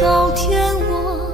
到天，我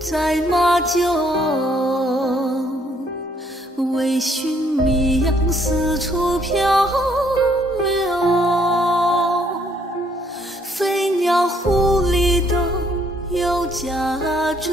在马厩，为寻觅羊四处漂流，飞鸟狐狸都有家住，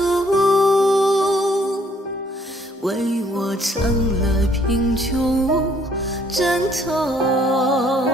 为我成了贫穷枕头，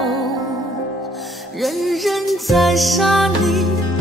人人在沙里。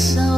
so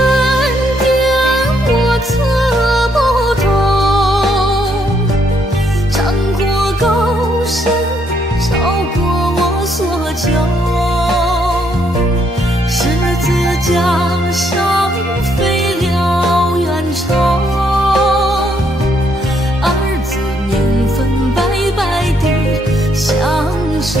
享受。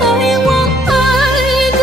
爱我爱的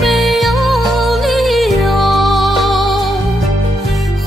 没有理由，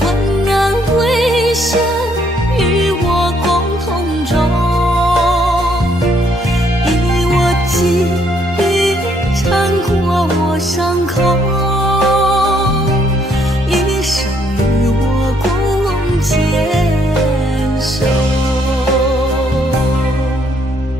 患难危险与我共同中，以我记忆缠过我伤口，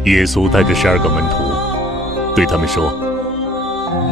耶稣带着十二个门徒，对他们说：“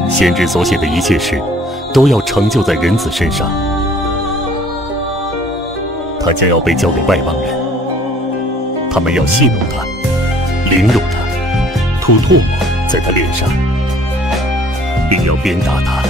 先知所写的一切事，都要成就在人子身上。他将要被交给外邦人，他们要戏弄他，凌辱他，吐唾沫在他脸上，并要鞭打他，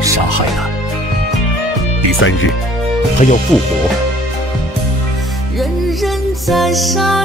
杀害他。第三日，他要复活。”人人在沙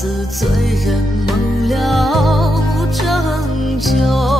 似醉人，梦了整秋。